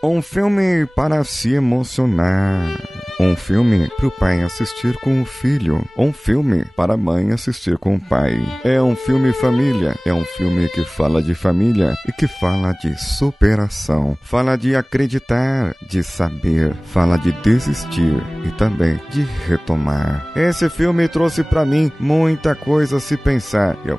Um filme para se emocionar. Um filme para o pai assistir com o filho. Um filme para a mãe assistir com o pai. É um filme família. É um filme que fala de família e que fala de superação. Fala de acreditar, de saber. Fala de desistir e também de retomar. Esse filme trouxe para mim muita coisa a se pensar. Eu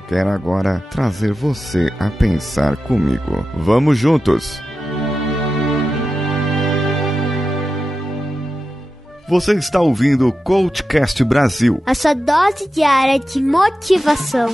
quero agora trazer você a pensar comigo. Vamos juntos! Você está ouvindo o Coachcast Brasil. A sua dose diária de motivação.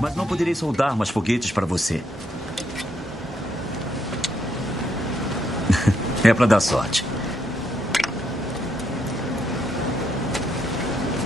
Mas não poderei soldar mais foguetes para você. É para dar sorte.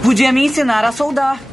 Podia me ensinar a soldar.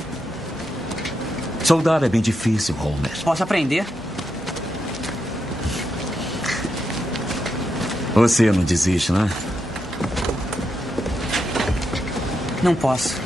Soldar é bem difícil, Homer. Posso aprender? Você não desiste, né? Não posso.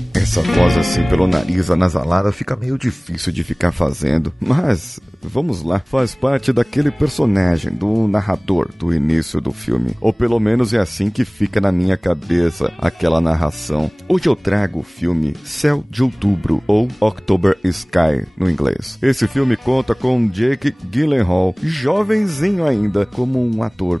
Essa voz assim pelo nariz anasalada fica meio difícil de ficar fazendo, mas vamos lá, faz parte daquele personagem, do narrador do início do filme. Ou pelo menos é assim que fica na minha cabeça aquela narração. Hoje eu trago o filme Céu de Outubro, ou October Sky no inglês. Esse filme conta com Jake Gyllenhaal, jovenzinho ainda, como um ator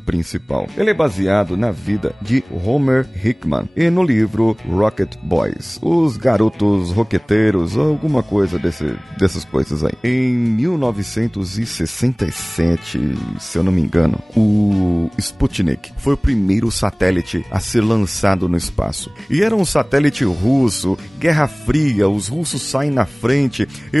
principal. Ele é baseado na vida de Homer Hickman e no livro Rocket Boys, os garotos roqueteiros, alguma coisa desse, dessas coisas aí. Em 1967, se eu não me engano, o Sputnik foi o primeiro satélite a ser lançado no espaço. E era um satélite russo, Guerra Fria, os russos saem na frente e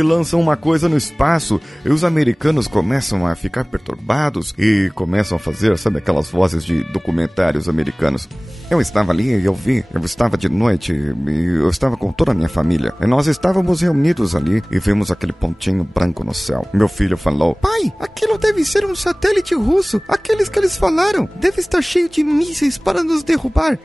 lançam uma coisa no espaço e os americanos começam a ficar perturbados e começam a fazer, sabe, aquelas vozes de documentários americanos. Eu estava ali e eu vi, eu estava de noite eu estava com toda a minha família. E nós estávamos reunidos ali e vimos aquele pontinho branco no céu. Meu filho falou: Pai, aquilo deve ser um satélite russo. Aqueles que eles falaram. Deve estar cheio de mísseis para nos derrubar.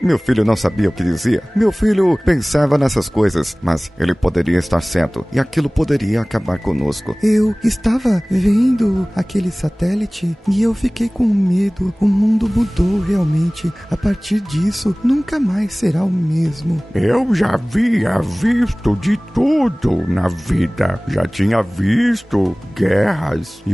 Meu filho não sabia o que dizia. Meu filho pensava nessas coisas, mas ele poderia estar certo e aquilo poderia acabar conosco. Eu estava vendo aquele satélite e eu fiquei com medo. O mundo mudou realmente. A partir disso, nunca mais será o mesmo. Eu já havia visto de tudo na vida. Já tinha visto guerras e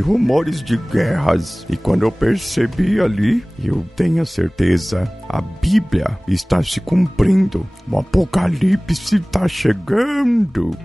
rumores de guerras. E quando eu percebi ali, eu tenho certeza, a Bíblia está se cumprindo. O apocalipse está chegando.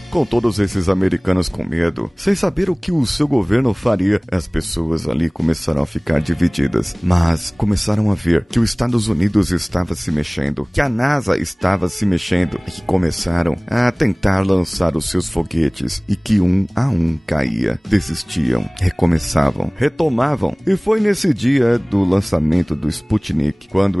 Com todos esses americanos com medo, sem saber o que o seu governo faria, as pessoas ali começaram a ficar divididas. Mas começaram a ver que os Estados Unidos estava se mexendo, que a NASA estava se mexendo e que começaram a tentar lançar os seus foguetes e que um a um caía, desistiam, recomeçavam, retomavam. E foi nesse dia do lançamento do Sputnik, quando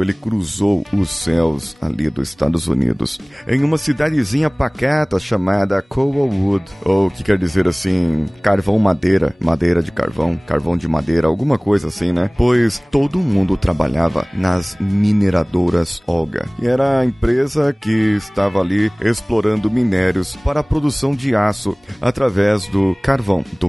ele cruzou os céus ali dos Estados Unidos, em uma cidadezinha pacata chamada Coalwood, ou que quer dizer assim, carvão madeira, madeira de carvão, carvão de madeira, alguma coisa assim, né? Pois todo mundo trabalhava nas mineradoras Olga. E era a empresa que estava ali explorando minérios para a produção de aço através do carvão, do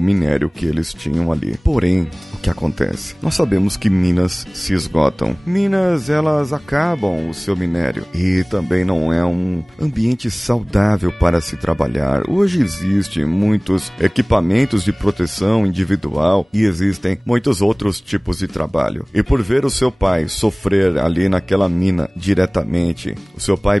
minério que eles tinham ali. Porém, o que acontece? Nós sabemos que minas se esgotam. Minas, elas acabam o seu minério e também não é um ambiente saudável para se trabalhar. Hoje existem muitos equipamentos de proteção individual e existem muitos outros tipos de trabalho. E por ver o seu pai sofrer ali naquela mina diretamente, o seu pai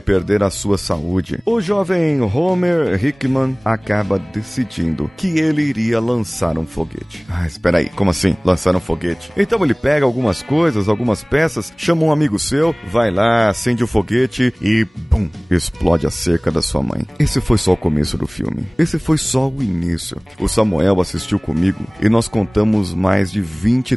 perder a sua saúde, o jovem Homer Hickman acaba decidindo que ele iria lançar um foguete. Ah, espera aí, como assim? Lançar um foguete? Então ele pega algumas coisas, algumas peças, chama um amigo seu, vai lá, acende o foguete e, bum, explode a cerca da sua mãe. Esse foi só o começo do filme. Esse foi só o início. O Samuel assistiu comigo e nós contamos mais de 20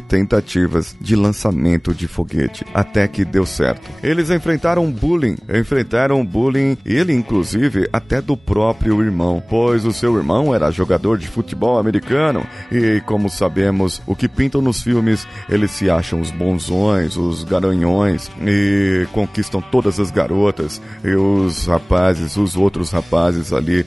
tentativas de lançamento de foguete, até que deu certo. Eles enfrentaram bullying, enfrentaram bullying, ele inclusive até do próprio irmão, pois o seu irmão era jogador de futebol americano e, como sabemos, o que pintam nos filmes, eles se acham os bonzões, os garanhões e conquistam todas as garotas e os rapazes, os outros rapazes ali,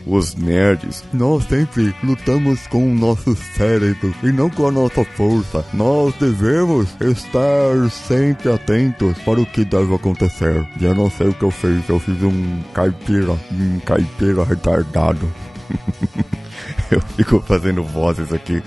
os nerds. Nós sempre lutamos com o nosso cérebro e não com a nossa força. Nós devemos estar sempre atentos para o que deve acontecer. E eu não sei o que eu fiz, eu fiz um caipira, um caipira retardado. eu fico fazendo vozes aqui.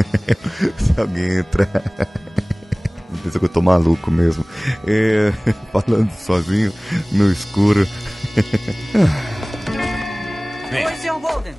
Se alguém entrar. Pensa que eu tô maluco mesmo. É, falando sozinho no escuro. Golden.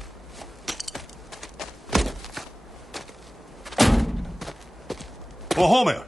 Ô Homer,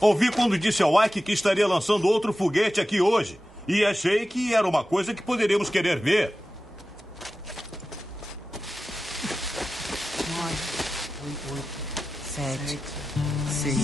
ouvi quando disse ao Ike que estaria lançando outro foguete aqui hoje. E achei que era uma coisa que poderíamos querer ver. Sete, seis.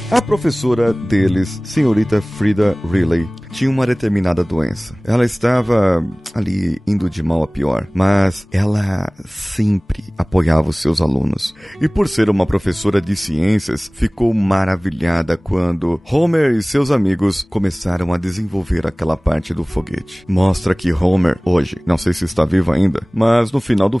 A professora deles, senhorita Frida Riley, tinha uma determinada doença. Ela estava ali indo de mal a pior, mas ela sempre apoiava os seus alunos. E por ser uma professora de ciências, ficou maravilhada quando Homer e seus amigos começaram a desenvolver aquela parte do foguete. Mostra que Homer, hoje, não sei se está vivo ainda, mas no final do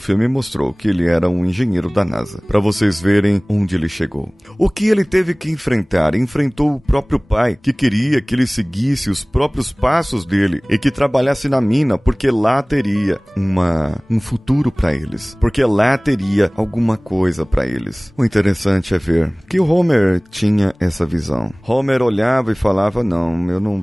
filme mostrou que ele era um engenheiro da NASA, para vocês verem onde ele chegou. O que ele teve que enfrentar? Enfrentou o próprio pai, que queria que ele seguisse os próprios passos dele e que trabalhasse na mina, porque lá teria uma um futuro para eles, porque lá teria alguma coisa para eles. O interessante é ver que o Homer tinha essa visão. Homer olhava e falava: "Não, eu não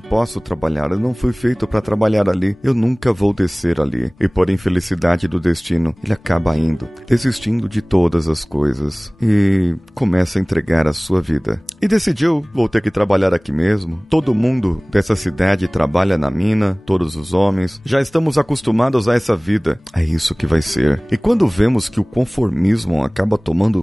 posso trabalhar, eu não fui feito para trabalhar ali, eu nunca vou descer ali". E por infelicidade do destino, ele acaba indo, desistindo de todas as coisas e começa a entregar a sua vida. E decidiu: vou ter que trabalhar aqui mesmo. Todo mundo dessa cidade trabalha na mina, todos os homens. Já estamos acostumados a essa vida. É isso que vai ser. E quando vemos que o conformismo acaba tomando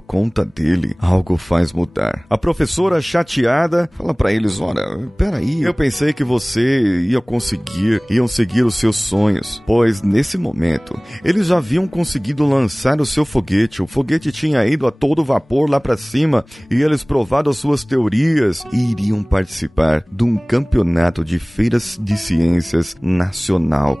conta dele, algo faz mudar. A professora chateada fala para eles: olha, peraí, eu pensei que você ia conseguir, iam seguir os seus sonhos, pois nesse momento eles já haviam conseguido lançar o seu foguete. O foguete tinha ido a todo vapor lá para cima e eles provado as suas teorias e iriam participar de um campeonato de feiras de ciências nacional.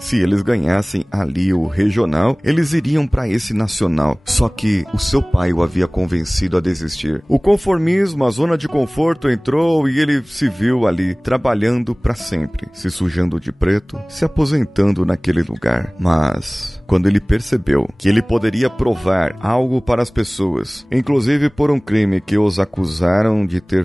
Se eles ganhassem ali o regional, eles iriam para esse nacional. Só que o seu pai o havia convencido a desistir. O conformismo, a zona de conforto entrou e ele se viu ali trabalhando para sempre, se sujando de preto, se aposentando naquele lugar. Mas quando ele percebeu que ele poderia provar algo para as pessoas, inclusive por um crime que os acusaram de ter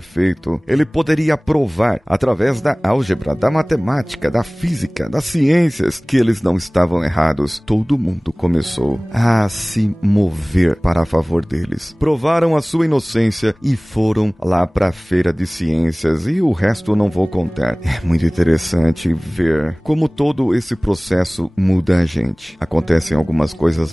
feito, ele poderia provar através da álgebra, da matemática, da física, das ciências que eles não estavam errados. Todo mundo começou a se mover para favor deles. Provaram a sua inocência e foram lá para a feira de ciências e o resto eu não vou contar. É muito interessante ver como todo esse processo muda a gente. Acontecem algumas coisas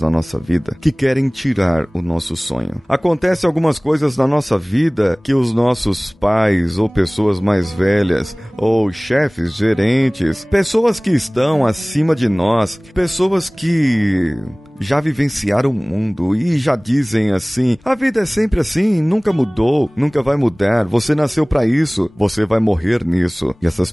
na nossa vida que querem tirar o nosso sonho. Acontecem algumas coisas na nossa vida que os nossos pais ou pessoas mais velhas ou chefes, gerentes, pessoas que estão acima de nós, pessoas que já vivenciaram o mundo e já dizem assim: a vida é sempre assim, nunca mudou, nunca vai mudar, você nasceu para isso, você vai morrer nisso. E essas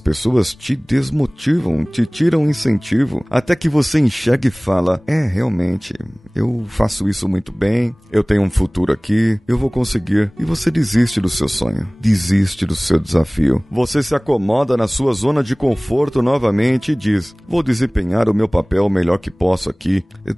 pessoas te desmotivam, te tiram incentivo, até que você enxerga e fala: é, realmente, eu faço isso muito bem, eu tenho um futuro aqui, eu vou conseguir. E você desiste do seu sonho, desiste do seu desafio. Você se acomoda na sua zona de conforto novamente e diz: vou desempenhar o meu papel o melhor que posso aqui, e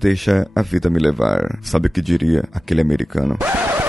a vida me levar. Sabe o que diria aquele americano?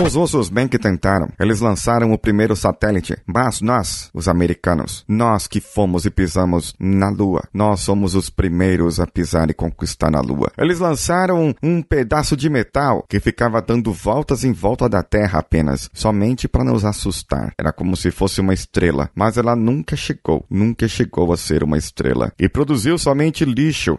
Os russos bem que tentaram. Eles lançaram o primeiro satélite, mas nós, os americanos, nós que fomos e pisamos na Lua, nós somos os primeiros a pisar e conquistar a Lua. Eles lançaram um pedaço de metal que ficava dando voltas em volta da Terra apenas, somente para nos assustar. Era como se fosse uma estrela, mas ela nunca chegou, nunca chegou a ser uma estrela. E produziu somente lixo,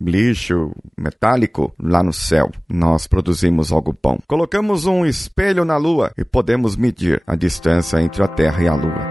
lixo metálico lá no céu. Nós produzimos algo bom. Colocamos um espelho na Lua e podemos medir a distância entre a Terra e a Lua.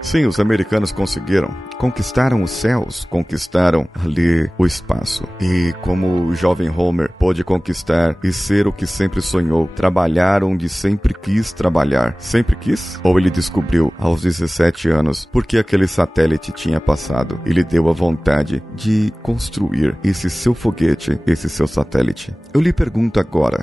Sim, os americanos conseguiram. Conquistaram os céus, conquistaram ali o espaço. E como o jovem Homer pôde conquistar e ser o que sempre sonhou, trabalhar onde sempre quis trabalhar. Sempre quis? Ou ele descobriu aos 17 anos porque aquele satélite tinha passado e lhe deu a vontade de construir esse seu foguete, esse seu satélite. Eu lhe pergunto agora,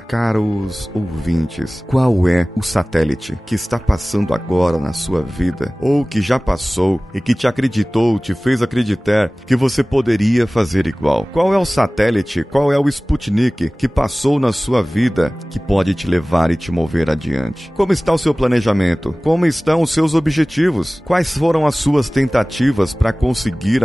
caros ouvintes, qual é o satélite que está passando agora na sua vida ou que já passou e que te acreditou, te fez acreditar que você poderia fazer igual? Qual é o satélite, qual é o Sputnik que passou na sua vida que pode te levar e te mover adiante? Como está o seu planejamento? Como estão os seus objetivos? Quais foram as suas tentativas para conseguir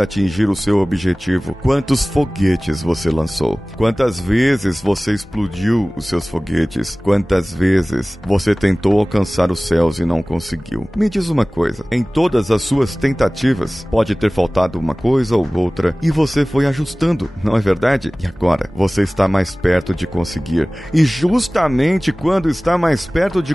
atingir o seu objetivo? Quantos foguetes você lançou? Quantas vezes você explodiu os seus foguetes? Quantas vezes você tentou alcançar os céus e não conseguiu? Me diz uma coisa: em todas as suas tentativas, pode ter faltado uma coisa ou outra e você foi ajustando, não é verdade? E agora você está mais perto de conseguir. E justamente quando está mais perto de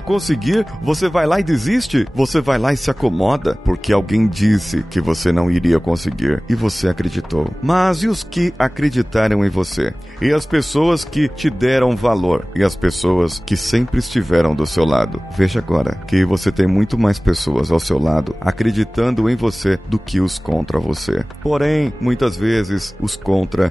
conseguir, você vai lá e desiste? Você vai lá e se acomoda porque alguém disse que você não iria conseguir e você acreditou. Mas e os que acreditaram em você? E as pessoas que te deram valor? E as pessoas que sempre estiveram do seu lado? Veja agora que você tem muito mais pessoas ao seu lado acreditando em você do que os contra você. Porém, muitas vezes os contra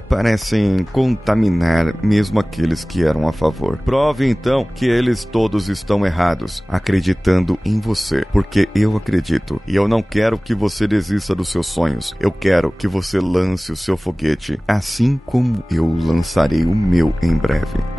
parecem contaminar mesmo aqueles que eram a favor. Prove então que eles todos estão errados, acreditando em você, porque eu acredito e eu não quero que você desista dos seus sonhos. Eu quero que você lance o seu foguete, assim como eu lançarei o meu em breve.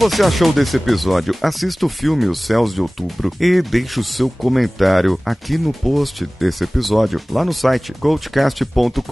Você achou desse episódio? Assista o filme Os Céus de Outubro e deixe o seu comentário aqui no post desse episódio, lá no site coachcast.com.br.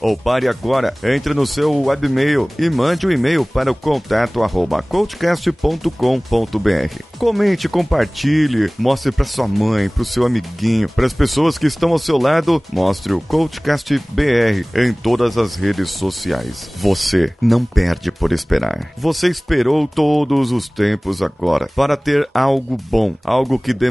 Ou pare agora, entre no seu webmail e mande um e-mail para o contato arroba coachcast.com.br. Comente, compartilhe, mostre para sua mãe, para o seu amiguinho, para as pessoas que estão ao seu lado, mostre o Coachcast BR em todas as redes sociais. Você não perde por esperar. Você esperou todos os tempos agora para ter algo bom, algo que dê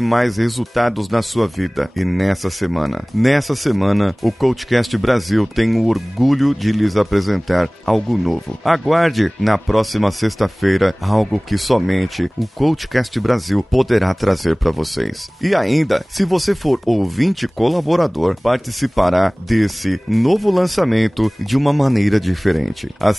mais resultados na sua vida. E nessa semana, nessa semana, o Coachcast Brasil tem o orgulho de lhes apresentar algo novo. Aguarde na próxima sexta-feira algo que somente o Coachcast Brasil poderá trazer para vocês. E ainda, se você for ouvinte colaborador, participará desse novo lançamento de uma maneira diferente. Às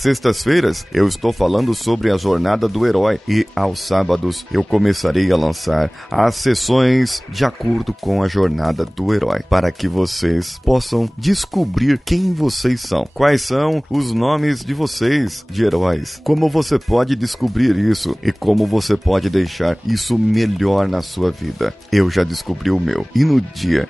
sextas-feiras, eu estou falando sobre a jornada do herói e aos sábados eu começarei a lançar as sessões de acordo com a jornada do herói, para que vocês possam descobrir quem vocês são, quais são os nomes de vocês de heróis, como você pode descobrir isso e como você pode deixar isso melhor na sua vida. Eu já descobri o meu e no dia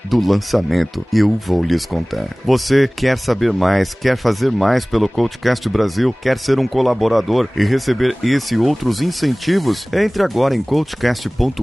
do lançamento eu vou lhes contar. Você quer saber mais, quer fazer mais pelo Coachcast Brasil, quer ser um colaborador e receber esse e outros incentivos? Entre agora em coachcast.com.br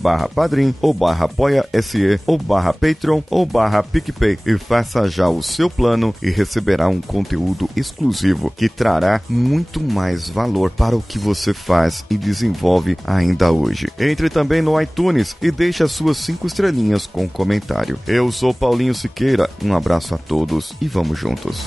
barra padrim ou barra apoia se ou barra patreon ou barra picpay e faça já o seu plano e receberá um conteúdo exclusivo que trará muito mais valor para o que você faz e desenvolve ainda hoje. Entre também no iTunes e deixe as suas cinco estrelinhas com comentário. Eu sou Paulinho Siqueira, um abraço a todos e vamos juntos.